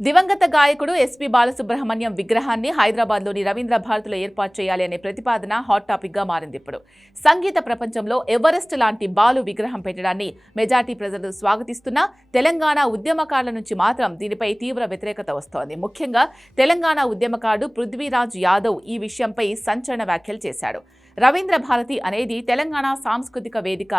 దివంగత గాయకుడు ఎస్పీ బాలసుబ్రహ్మణ్యం విగ్రహాన్ని హైదరాబాద్లోని రవీంద్ర భారతిలో ఏర్పాటు చేయాలి అనే ప్రతిపాదన హాట్ టాపిక్గా మారింది ఇప్పుడు. సంగీత ప్రపంచంలో ఎవరెస్ట్ లాంటి బాలు విగ్రహం పెట్టడాన్ని మెజార్టీ ప్రజలు స్వాగతిస్తున్నా తెలంగాణ ఉద్యమకారుల నుంచి మాత్రం దీనిపై తీవ్ర వ్యతిరేకత వస్తోంది. ముఖ్యంగా తెలంగాణ ఉద్యమకారుడు పృథ్వీరాజ్ యాదవ్ ఈ విషయంపై సంచలన వ్యాఖ్యలు చేశాడు. రవీంద్ర భారతి అనేది తెలంగాణ సాంస్కృతిక వేదిక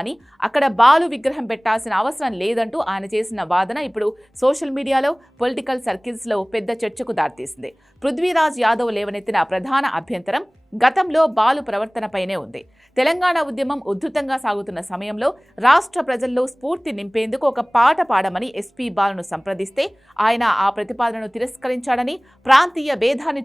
అని అక్కడ బాలు విగ్రహం పెట్టాల్సిన అవసరం లేదంటూ ఆయన చేసిన వాదన ఇప్పుడు సోషల్ మీడియాలో పొలిటికల్ సర్కిల్స్లో పెద్ద చర్చకు దారితీసింది. పృథ్వీరాజ్ యాదవ్ లేవనెత్తిన ప్రధాన అభ్యంతరం గతంలో బాలు ప్రవర్తనపైనే ఉంది. తెలంగాణ ఉద్యమం ఉద్ధృతంగా సాగుతున్న సమయంలో రాష్ట్ర ప్రజల్లో స్ఫూర్తి నింపేందుకు ఒక పాట పాడమని ఎస్పీ బాలును సంప్రదిస్తే ఆయన ఆ ప్రతిపాదనను తిరస్కరించాడని ప్రాంతీయ భేదాన్ని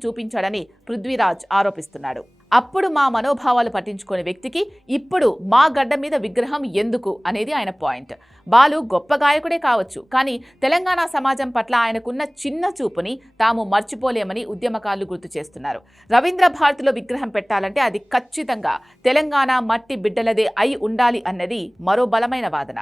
చూపించాడని పృథ్వీరాజ్ ఆరోపిస్తున్నాడు. అప్పుడు మా మనోభావాలు పట్టించుకునే వ్యక్తికి ఇప్పుడు మా గడ్డ మీద విగ్రహం ఎందుకు అనేది ఆయన పాయింట్. బాలు గొప్ప గాయకుడే కావచ్చు కానీ తెలంగాణ సమాజం పట్ల ఆయనకున్న చిన్న చూపుని తాము మర్చిపోలేమని ఉద్యమకారులు గుర్తు చేస్తున్నారు. రవీంద్ర భారతిలో విగ్రహం పెట్టాలంటే అది ఖచ్చితంగా తెలంగాణ మట్టి బిడ్డలదే అయి ఉండాలి అన్నది మరో బలమైన వాదన.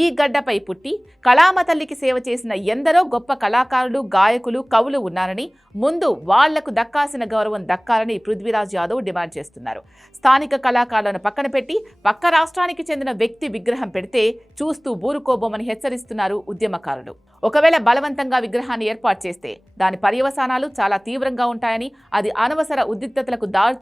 ఈ గడ్డపై పుట్టి కళామ తల్లికి సేవ చేసిన ఎందరో గొప్ప కళాకారులు గాయకులు కవులు ఉన్నారని ముందు వాళ్ళకు దక్కాల్సిన గౌరవం దక్కాలని పృథ్వీరాజ్ యాదవ్ డిమాండ్ చేస్తున్నారు. స్థానిక కళాకారులను పక్కన పెట్టి పక్క రాష్ట్రానికి చెందిన వ్యక్తి విగ్రహం పెడితే చూస్తూ బూరుకోబోమని హెచ్చరిస్తున్నారు ఉద్యమకారులు. ఒకవేళ బలవంతంగా విగ్రహాన్ని ఏర్పాటు చేస్తే దాని పర్యవసానాలు చాలా తీవ్రంగా ఉంటాయని అది అనవసర ఉద్రిక్తతలకు దారి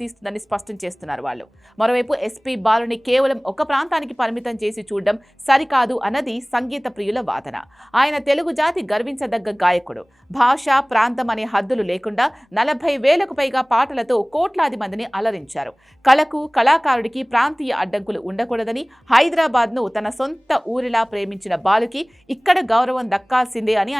తీస్తుందని స్పష్టం చేస్తున్నారు వాళ్ళు. మరోవైపు ఎస్పీ బాలుని కేవలం ఒక ప్రాంతానికి పరిమితం చేసి చూడడం సరికాదు అన్నది సంగీత ప్రియుల వాదన. ఆయన తెలుగు జాతి గర్వించదగ్గ గాయకుడు. భాష ప్రాంతం అనే హద్దులు లేకుండా నలభై వేలకు పైగా పాటలతో కోట్లాది మందిని అలరించారు. కళకు కళాకారుడికి ప్రాంతీయ అడ్డంకులు ఉండకూడదని హైదరాబాద్ను తన సొంత ఊరిలా ప్రేమించిన బాలుకి ఇక్కడ గౌరవం చేయాల్సిందే అని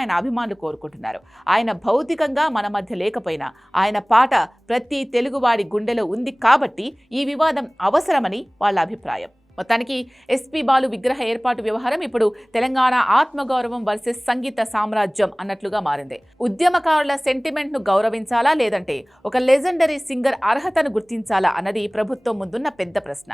ఆయన అభిమానులు కోరుకుంటున్నారు. ఆయన భౌతికంగా మన మధ్య లేకపోయినా ఆయన పాట ప్రతి తెలుగువాడి గుండెలో ఉంది కాబట్టి ఈ వివాదం అవసరమని వాళ్ళ అభిప్రాయం. మొత్తానికి ఎస్పీ బాలు విగ్రహ ఏర్పాటు వ్యవహారం ఇప్పుడు తెలంగాణ ఆత్మగౌరవం వర్సెస్ సంగీత సామ్రాజ్యం అన్నట్లుగా మారింది. ఉద్యమకారుల సెంటిమెంట్ను గౌరవించాలా లేదంటే ఒక లెజెండరీ సింగర్ అర్హతను గుర్తించాలా అన్నది ప్రభుత్వం ముందున్న పెద్ద ప్రశ్న.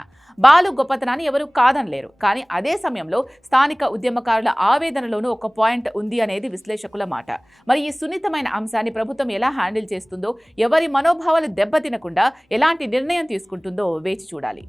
బాలు గొప్పతనాన్ని ఎవరు కాదనలేరు. కానీ అదే సమయంలో స్థానిక ఉద్యమకారుల ఆవేదనలోనూ ఒక పాయింట్ ఉంది అనేది విశ్లేషకుల మాట. మరి ఈ సున్నితమైన అంశాన్ని ప్రభుత్వం ఎలా హ్యాండిల్ చేస్తుందో ఎవరి మనోభావాలు దెబ్బతినకుండా ఎలాంటి నిర్ణయం తీసుకుంటుందో వేచి చూడాలి.